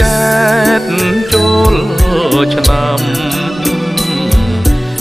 ចែកចូលឆ្នាំ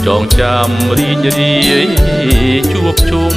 ចងចាំរីករាយជួបជុំ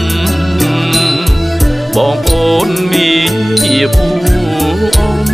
បងប្អូនមានជាពូអ៊ំ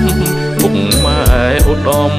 ពុកម៉ែឧត្តម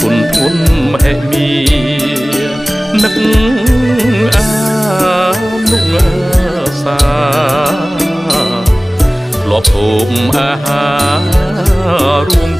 គុណគុណម៉ែមីនឹកអាមុខសាធ្លាប់ហូបអាហាររួម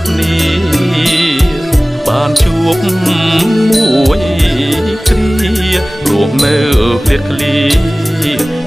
បានជួបមួយគ្រារួមនៅភ្លៀកឃ្លា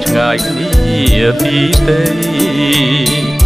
ឆ្ងាយគ្នាទីទេ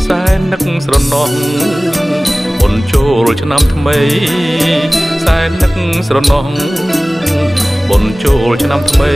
សែននឹកស្រណោះបុនចូលឆ្នាំថ្មីសែននឹកស្រណោះបុនចូលឆ្នាំថ្មី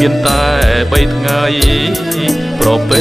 មានតែ3ថ្ងៃប្រពៃ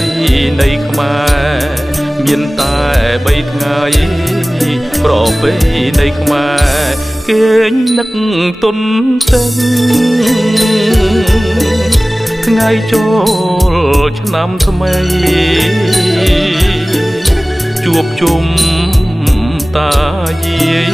ណីខ្មែរមានតែ3ថ្ងៃ ប្រពៃណីខ្មែរគេងនឹកទុនទៅថ្ងៃចូលឆ្នាំថ្មី ជួបជុំតាយាយ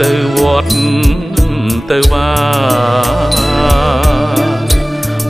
ទៅវត្តទៅវា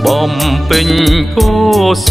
បំពេញកុស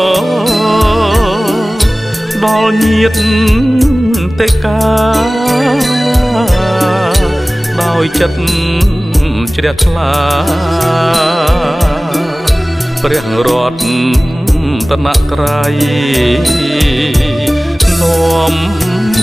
ល ដល់ញាតទេកាដោយចិត្តជ្រះថ្លាព្រះរតនក្រៃនាំ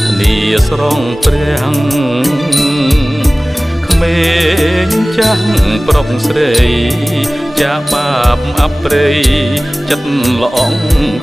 គ្នាស្រងព្រះក្មេងចាស់ប្រុសស្រីចាបាបអប្រិយចិត្តល្អង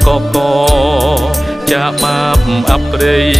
កក ចាបាបអប្រិយ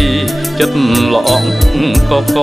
ចិត្តល្អងកក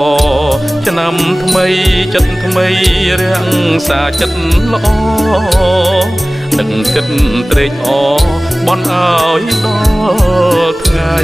ឆ្នាំថ្មីចិត្តថ្មីរាំងសាចិត្តល្អនឹងគិតត្រេកអរបនឲ្យដល់ថ្ងៃ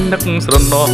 ននឹកស្រណោះ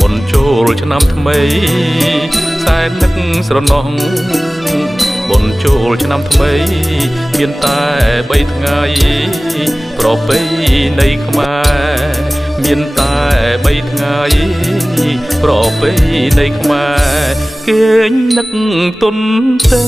មុនចូលឆ្នាំថ្មីសែននឹកស្រណោះបុនចូលឆ្នាំថ្មី មានតែ3ថ្ងៃប្រពៃណីខ្មែរមានតែ3ថ្ងៃប្រពៃណីខ្មែរគេងនឹកទុនទៅ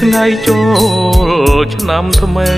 ថ្ងៃចូលឆ្នាំថ្មី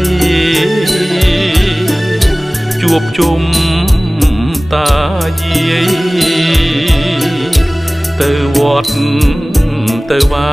ជួបជុំតាយាយទៅវត្តទៅវា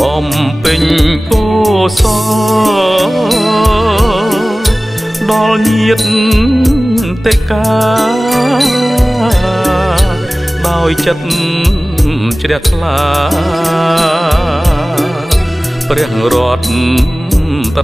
បំពេញកុសលដល់ញាតទេកាដោយចិត្តជ្រះថ្លាព្រះរត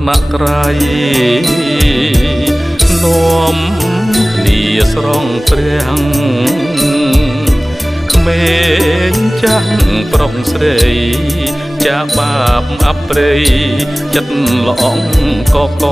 នក្រៃនាំគ្នាស្រងព្រះក្មេងចាស់ប្រុសស្រីចាបាបអប្រិយចិត្តល្អងកក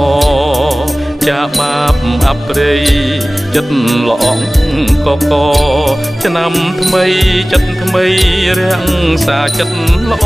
ចាបាបអប្រិយចិត្តល្អងកកឆ្នាំថ្មីចិត្តថ្មីរាំងសាចិត្តល្អ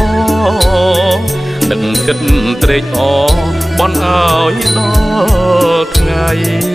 នឹងគិតត្រេកអរបនឲ្យដល់ថ្ងៃ